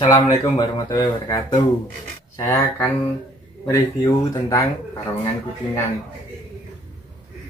Assalamualaikum warahmatullahi wabarakatuh. Saya akan mereview tentang barongan kucingan.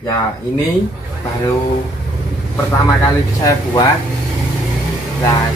Ya, ini baru pertama kali saya buat. Nah,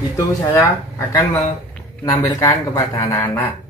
itu saya akan menampilkan kepada anak-anak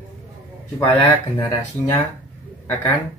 supaya generasinya akan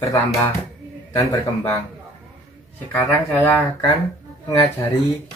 bertambah dan berkembang. Sekarang saya akan mengajari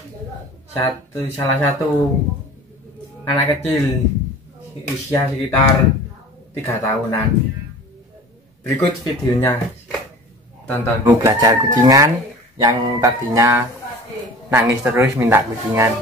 satu salah satu anak kecil usia sekitar tiga tahunan. Berikut videonya. Tonton. Bu belajar kucingan yang tadinya nangis terus minta kucingan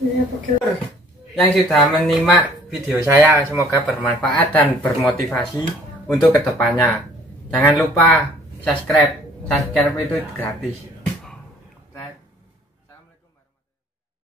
yang sudah menyimak video saya semoga bermanfaat dan bermotivasi untuk ke depannya. Jangan lupa subscribe. Subscribe itu gratis